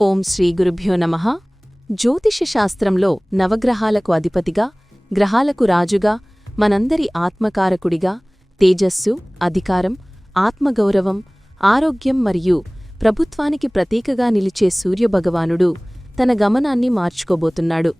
ఓం శ్రీ గురుభ్యో నమ. జ్యోతిష శాస్త్రంలో నవగ్రహాలకు అధిపతిగా గ్రహాలకు రాజుగా మనందరి ఆత్మకారకుడిగా తేజస్సు అధికారం ఆత్మగౌరవం ఆరోగ్యం మరియు ప్రభుత్వానికి ప్రతీకగా నిలిచే సూర్యభగవానుడు తన గమనాన్ని మార్చుకోబోతున్నాడు.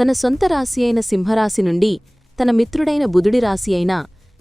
తన సొంత రాశి అయిన సింహరాశి నుండి తన మిత్రుడైన బుధుడి రాశి అయిన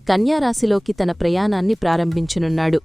కన్యారాశిలోకి తన ప్రయాణాన్ని ప్రారంభించనున్నాడు.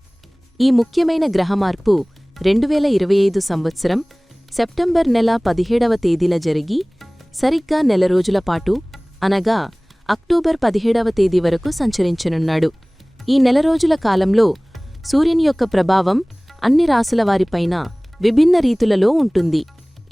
ఈ ముఖ్యమైన గ్రహమార్పు రెండు వేల ఇరవై ఐదు సంవత్సరం సెప్టెంబర్ నెల పదిహేడవ తేదీల జరిగి సరిగ్గా నెల రోజుల పాటు అనగా అక్టోబర్ పదిహేడవ తేదీ వరకు సంచరించనున్నాడు. ఈ నెల రోజుల కాలంలో సూర్యుని యొక్క ప్రభావం అన్ని రాసుల వారిపైన విభిన్న రీతులలో ఉంటుంది.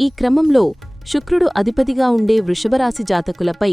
ఈ క్రమంలో శుక్రుడు అధిపతిగా ఉండే వృషభరాశి జాతకులపై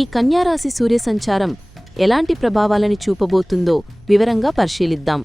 ఈ కన్యారాశి సూర్య సంచారం ఎలాంటి ప్రభావాలని చూపబోతుందో వివరంగా పరిశీలిద్దాం.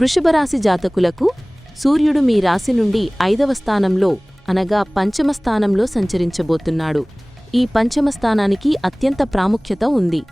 వృషభరాశి జాతకులకు సూర్యుడు మీ రాశి నుండి ఐదవ స్థానంలో అనగా పంచమ స్థానంలో సంచరించబోతున్నాడు. ఈ పంచమ స్థానానికి అత్యంత ప్రాముఖ్యత ఉంది.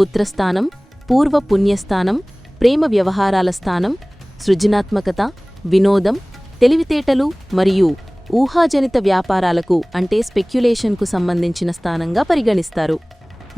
పుత్రస్థానం పూర్వ పుణ్యస్థానం ప్రేమ వ్యవహారాల స్థానం సృజనాత్మకత వినోదం తెలివితేటలు మరియు ఊహాజనిత వ్యాపారాలకు అంటే స్పెక్యులేషన్కు సంబంధించిన స్థానంగా పరిగణిస్తారు.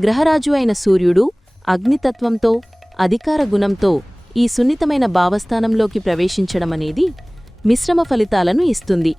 గ్రహరాజు అయిన సూర్యుడు అగ్నితత్వంతో అధికార గుణంతో ఈ సున్నితమైన భావస్థానంలోకి ప్రవేశించడమనేది మిశ్రమ ఫలితాలను ఇస్తుంది.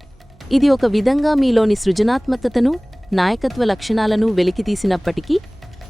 ఇది ఒక విధంగా మీలోని సృజనాత్మకతను నాయకత్వ లక్షణాలను వెలికితీసినప్పటికీ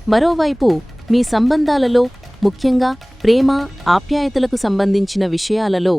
మరోవైపు మీ సంబంధాలలో ముఖ్యంగా ప్రేమ ఆప్యాయతలకు సంబంధించిన విషయాలలో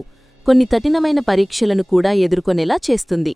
కొన్ని కఠినమైన పరీక్షలను కూడా ఎదుర్కొనేలా చేస్తుంది.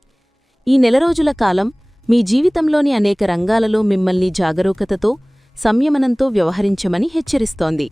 ఈ నెల రోజుల కాలం మీ జీవితంలోని అనేక రంగాలలో మిమ్మల్ని జాగరూకతతో సంయమనంతో వ్యవహరించమని హెచ్చరిస్తోంది.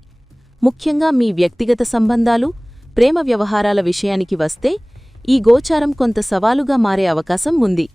ముఖ్యంగా మీ వ్యక్తిగత సంబంధాలు ప్రేమ వ్యవహారాల విషయానికి వస్తే ఈ గోచారం కొంత సవాలుగా మారే అవకాశం ఉంది.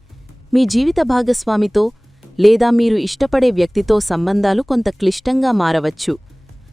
మీ జీవిత భాగస్వామితో లేదా మీరు ఇష్టపడే వ్యక్తితో సంబంధాలు కొంత క్లిష్టంగా మారవచ్చు.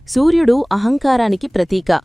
సూర్యుడు అహంకారానికి ప్రతీక.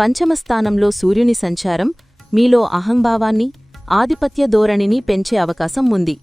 పంచమ స్థానంలో సూర్యుని సంచారం మీలో అహంభావాన్ని ఆధిపత్య ధోరణిని పెంచే అవకాశం ఉంది.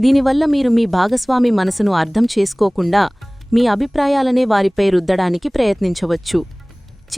దీనివల్ల మీరు మీ భాగస్వామి మనసును అర్థం చేసుకోకుండా మీ అభిప్రాయాలనే వారిపై రుద్దడానికి ప్రయత్నించవచ్చు.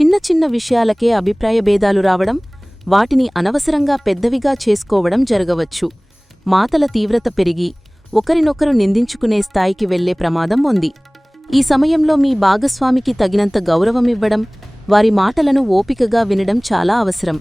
చిన్న చిన్న విషయాలకే అభిప్రాయ భేదాలు రావడం వాటిని అనవసరంగా పెద్దవిగా చేసుకోవడం జరగవచ్చు. మాటల తీవ్రత పెరిగి ఒకరినొకరు నిందించుకునే స్థాయికి వెళ్ళే ప్రమాదం ఉంది. ఈ సమయంలో మీ భాగస్వామికి తగినంత గౌరవమివ్వడం వారి మాటలను ఓపికగా వినడం చాలా అవసరం.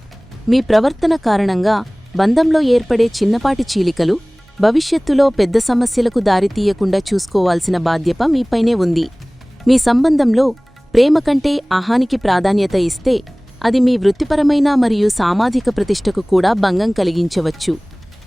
మీ ప్రవర్తన కారణంగా బంధంలో ఏర్పడే చిన్నపాటి చీలికలు భవిష్యత్తులో పెద్ద సమస్యలకు దారితీయకుండా చూసుకోవాల్సిన బాధ్యత మీపైనే ఉంది. మీ సంబంధంలో ప్రేమ కంటే ఆహానికి ప్రాధాన్యత ఇస్తే అది మీ వృత్తిపరమైన మరియు సామాజిక ప్రతిష్టకు కూడా భంగం కలిగించవచ్చు.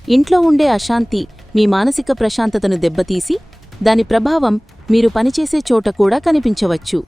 ఇంట్లో ఉండే అశాంతి మీ మానసిక ప్రశాంతతను దెబ్బతీసి దాని ప్రభావం మీరు పనిచేసే చోట కూడా కనిపించవచ్చు.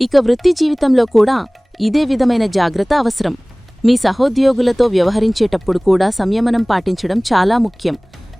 ఇక వృత్తి జీవితంలో కూడా ఇదే విధమైన జాగ్రత్త అవసరం. మీ సహోద్యోగులతో వ్యవహరించేటప్పుడు కూడా సంయమనం పాటించడం చాలా ముఖ్యం.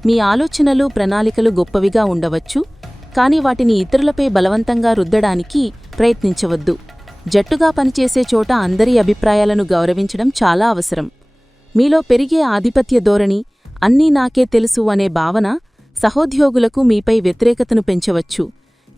మీ ఆలోచనలు ప్రణాళికలు గొప్పవిగా ఉండవచ్చు. కానీ వాటిని ఇతరులపై బలవంతంగా రుద్దడానికి ప్రయత్నించవద్దు. జట్టుగా పనిచేసే చోట అందరి అభిప్రాయాలను గౌరవించడం చాలా అవసరం. మీలో పెరిగే ఆధిపత్య ధోరణి అన్నీ నాకే తెలుసు అనే భావన సహోద్యోగులకు మీపై వ్యతిరేకతను పెంచవచ్చు.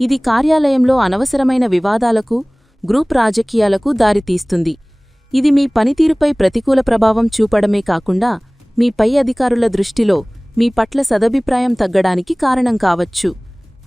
ఇది కార్యాలయంలో అనవసరమైన వివాదాలకు గ్రూప్ రాజకీయాలకు దారితీస్తుంది. ఇది మీ పనితీరుపై ప్రతికూల ప్రభావం చూపడమే కాకుండా మీ పై అధికారుల దృష్టిలో మీ పట్ల సదభిప్రాయం తగ్గడానికి కారణం కావచ్చు.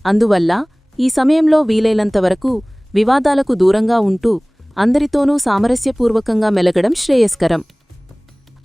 అందువల్ల ఈ సమయంలో వీలైనంతవరకు వివాదాలకు దూరంగా ఉంటూ అందరితోనూ సామరస్యపూర్వకంగా మెలగడం శ్రేయస్కరం.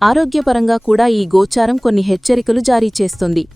ఆరోగ్యపరంగా కూడా ఈ గోచారం కొన్ని హెచ్చరికలు జారీ చేస్తుంది.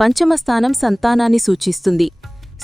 పంచమస్థానం సంతానాన్ని సూచిస్తుంది.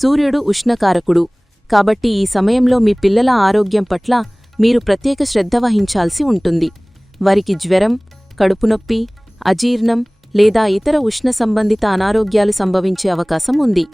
సూర్యుడు ఉష్ణకారకుడు. కాబట్టి ఈ సమయంలో మీ పిల్లల ఆరోగ్యం పట్ల మీరు ప్రత్యేక శ్రద్ధ వహించాల్సి ఉంటుంది. వారికి జ్వరం కడుపునొప్పి అజీర్ణం లేదా ఇతర ఉష్ణ సంబంధిత అనారోగ్యాలు సంభవించే అవకాశం ఉంది.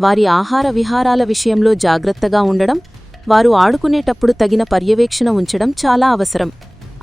వారి ఆహార విహారాల విషయంలో జాగ్రత్తగా ఉండడం వారు ఆడుకునేటప్పుడు తగిన పర్యవేక్షణ ఉంచడం చాలా అవసరం.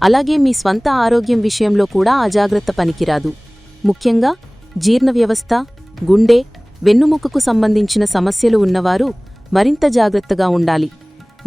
అలాగే మీ స్వంత ఆరోగ్యం విషయంలో కూడా అజాగ్రత్త పనికిరాదు. ముఖ్యంగా జీర్ణ వ్యవస్థ గుండె వెన్నుముకకు సంబంధించిన సమస్యలు ఉన్నవారు మరింత జాగ్రత్తగా ఉండాలి.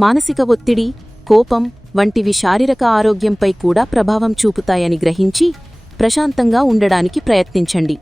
మానసిక ఒత్తిడి కోపం వంటివి శారీరక ఆరోగ్యంపై కూడా ప్రభావం చూపుతాయని గ్రహించి ప్రశాంతంగా ఉండడానికి ప్రయత్నించండి.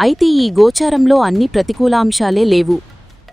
అయితే ఈ గోచారంలో అన్ని ప్రతికూలాంశాలే లేవు.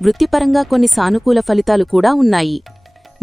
వృత్తిపరంగా కొన్ని సానుకూల ఫలితాలు కూడా ఉన్నాయి.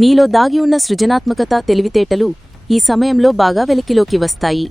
మీలో దాగి ఉన్న సృజనాత్మకత తెలివితేటలు ఈ సమయంలో బాగా వెలికిలోకి వస్తాయి.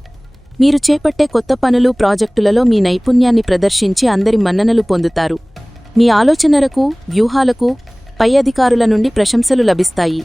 మీరు చేపట్టే కొత్త పనులు ప్రాజెక్టులలో మీ నైపుణ్యాన్ని ప్రదర్శించి అందరి మన్ననలు పొందుతారు. మీ ఆలోచనలకు వ్యూహాలకు పై అధికారుల నుండి ప్రశంసలు లభిస్తాయి.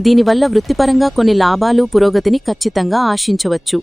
దీనివల్ల వృత్తిపరంగా కొన్ని లాభాలు పురోగతిని ఖచ్చితంగా ఆశించవచ్చు.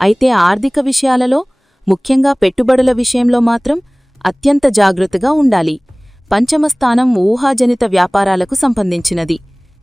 అయితే ఆర్థిక విషయాలలో ముఖ్యంగా పెట్టుబడుల విషయంలో మాత్రం అత్యంత జాగ్రత్తగా ఉండాలి. పంచమస్థానం ఊహాజనిత వ్యాపారాలకు సంబంధించినది.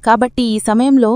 కాబట్టి ఈ సమయంలో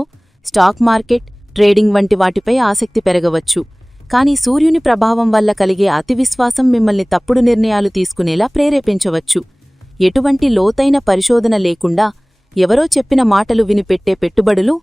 స్టాక్ మార్కెట్ ట్రేడింగ్ వంటి వాటిపై ఆసక్తి పెరగవచ్చు. కానీ సూర్యుని ప్రభావం వల్ల కలిగే అతి విశ్వాసం మిమ్మల్ని తప్పుడు నిర్ణయాలు తీసుకునేలా ప్రేరేపించవచ్చు. ఎటువంటి లోతైన పరిశోధన లేకుండా ఎవరో చెప్పిన మాటలు వినిపెట్టే పెట్టుబడులు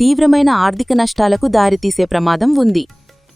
తీవ్రమైన ఆర్థిక నష్టాలకు దారితీసే ప్రమాదం ఉంది.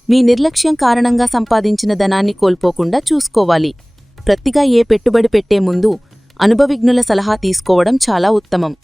మీ నిర్లక్ష్యం కారణంగా సంపాదించిన ధనాన్ని కోల్పోకుండా చూసుకోవాలి. ప్రతిగా ఏ పెట్టుబడి పెట్టే ముందు అనుభవిజ్ఞుల సలహా తీసుకోవడం చాలా ఉత్తమం.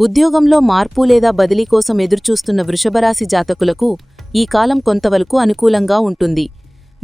ఉద్యోగంలో మార్పు లేదా బదిలీ కోసం ఎదురుచూస్తున్న వృషభరాశి జాతకులకు ఈ కాలం కొంతవరకు అనుకూలంగా ఉంటుంది.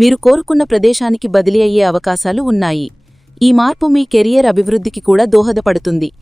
మీరు కోరుకున్న ప్రదేశానికి బదిలీ అయ్యే అవకాశాలు ఉన్నాయి. ఈ మార్పు మీ కెరియర్ అభివృద్ధికి కూడా దోహదపడుతుంది.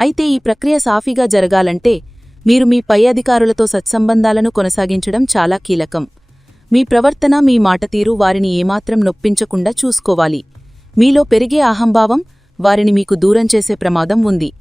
అయితే ఈ ప్రక్రియ సాఫీగా జరగాలంటే మీరు మీ పై అధికారులతో సత్సంబంధాలను కొనసాగించడం చాలా కీలకం. మీ ప్రవర్తన మీ మాటతీరు వారిని ఏమాత్రం నొప్పించకుండా చూసుకోవాలి. మీలో పెరిగే అహంభావం వారిని మీకు దూరం చేసే ప్రమాదం ఉంది.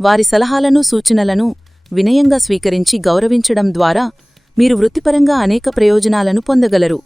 వారి సలహాలను సూచనలను వినయంగా స్వీకరించి గౌరవించడం ద్వారా మీరు వృత్తిపరంగా అనేక ప్రయోజనాలను పొందగలరు.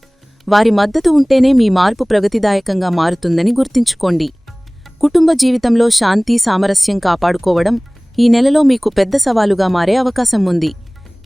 వారి మద్దతు ఉంటేనే మీ మార్పు ప్రగతిదాయకంగా మారుతుందని గుర్తుంచుకోండి. కుటుంబ జీవితంలో శాంతి సామరస్యం కాపాడుకోవడం ఈ నెలలో మీకు పెద్ద సవాలుగా మారే అవకాశం ఉంది.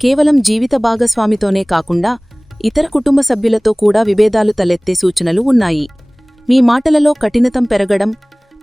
కేవలం జీవిత భాగస్వామితోనే కాకుండా ఇతర కుటుంబ సభ్యులతో కూడా విభేదాలు తలెత్తే సూచనలు ఉన్నాయి. మీ మాటలలో కఠినతం పెరగడం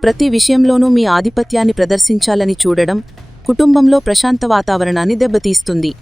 ప్రతి విషయంలోనూ మీ ఆధిపత్యాన్ని ప్రదర్శించాలని చూడడం కుటుంబంలో ప్రశాంత వాతావరణాన్ని దెబ్బతీస్తుంది.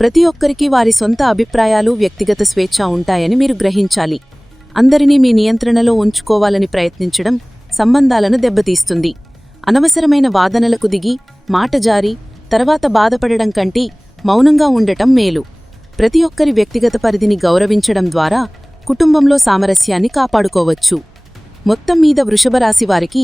ప్రతి ఒక్కరికి వారి సొంత అభిప్రాయాలు వ్యక్తిగత స్వేచ్ఛ ఉంటాయని మీరు గ్రహించాలి. అందరినీ మీ నియంత్రణలో ఉంచుకోవాలని ప్రయత్నించడం సంబంధాలను దెబ్బతీస్తుంది. అనవసరమైన వాదనలకు దిగి మాట జారి తర్వాత బాధపడడం కంటే మౌనంగా ఉండటం మేలు. ప్రతి ఒక్కరి వ్యక్తిగత పరిధిని గౌరవించడం ద్వారా కుటుంబంలో సామరస్యాన్ని కాపాడుకోవచ్చు. మొత్తం మీద వృషభరాశి వారికి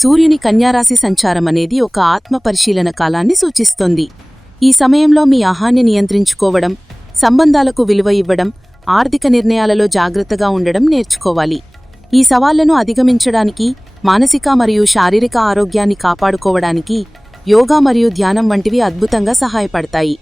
సూర్యుని కన్యారాశి సంచారం అనేది ఒక ఆత్మ పరిశీలన కాలాన్ని సూచిస్తోంది. ఈ సమయంలో మీ ఆహాన్ని నియంత్రించుకోవడం సంబంధాలకు విలువ ఇవ్వడం ఆర్థిక నిర్ణయాలలో జాగ్రత్తగా ఉండడం నేర్చుకోవాలి. ఈ సవాళ్ళను అధిగమించడానికి మానసిక మరియు శారీరక ఆరోగ్యాన్ని కాపాడుకోవడానికి యోగా మరియు ధ్యానం వంటివి అద్భుతంగా సహాయపడతాయి.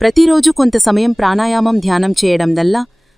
ప్రతిరోజు కొంత సమయం ప్రాణాయామం ధ్యానం చేయడం వల్ల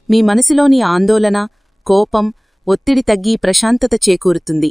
మీ మనసులోని ఆందోళన కోపం ఒత్తిడి తగ్గి ప్రశాంతత చేకూరుతుంది.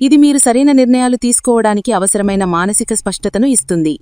ఇది మీరు సరైన నిర్ణయాలు తీసుకోవడానికి అవసరమైన మానసిక స్పష్టతను ఇస్తుంది.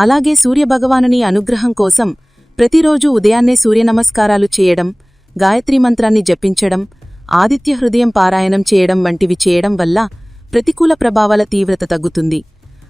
అలాగే సూర్యభగవానుని అనుగ్రహం కోసం ప్రతిరోజూ ఉదయాన్నే సూర్య నమస్కారాలు చేయడం గాయత్రీ మంత్రాన్ని జపించడం ఆదిత్య హృదయం పారాయణం చేయడం వంటివి చేయడం వల్ల ప్రతికూల ప్రభావాల తీవ్రత తగ్గుతుంది.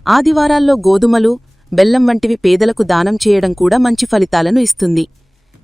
ఆదివారాల్లో గోధుమలు బెల్లం వంటివి పేదలకు దానం చేయడం కూడా మంచి ఫలితాలను ఇస్తుంది.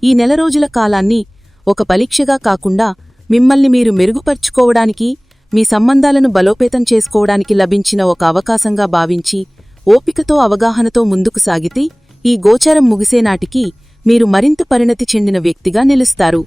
ఈ నెల రోజుల కాలాన్ని ఒక పరీక్షగా కాకుండా మిమ్మల్ని మీరు మెరుగుపర్చుకోవడానికి మీ సంబంధాలను బలోపేతం చేసుకోవడానికి లభించిన ఒక అవకాశంగా భావించి ఓపికతో అవగాహనతో ముందుకు సాగితే ఈ గోచరం ముగిసేనాటికి మీరు మరింత పరిణతి చెందిన వ్యక్తిగా నిలుస్తారు.